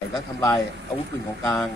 และทำลายอาวุธปืนของกลาง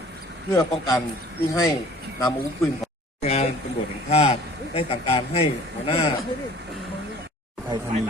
เพื่อป้องกันไม่ให้นำอาวุธปืนของงานตำรวจแห่งชาติได้สั่งการให้หัวหน้าไทยธานี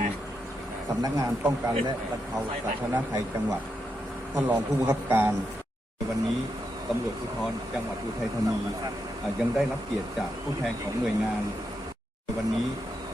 สำนักงานป้องกันและบรรเทาสาธารณภัยจังหวัดท่านรองผู้บังคับการในวันนี้ตำรวจภูธรจังหวัดอุทัยธานียังได้รับเกียรติจากผู้แทนของหน่วยงานในวันนี้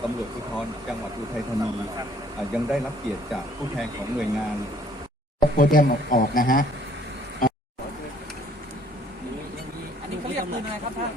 ตำรวจภูธรจังหวัดอุทัยธานียังได้รับเกียรติจากผู้แทนของหน่วยงานโปรเจมออกนะฮะ อันนี้เขาเรียกปืนอะไรครับท่าน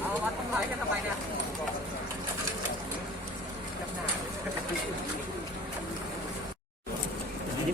เอาวัดต้นไม้กันทำไมเนี่ยนี่เป็นการ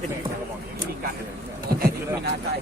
กระบอกวิธีการแต่ที่ไม่น่าใช่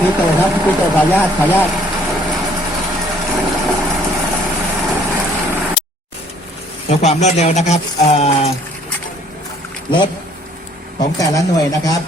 พี่โตครับพี่โตขออนุญาตขออนุญาตเพื่อความรวดเร็วนะครับรถของแต่ละหน่วยนะครับ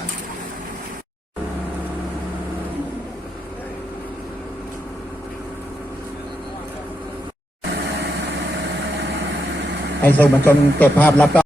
ให้สื่อมวลชนเก็บภาพแล้วก็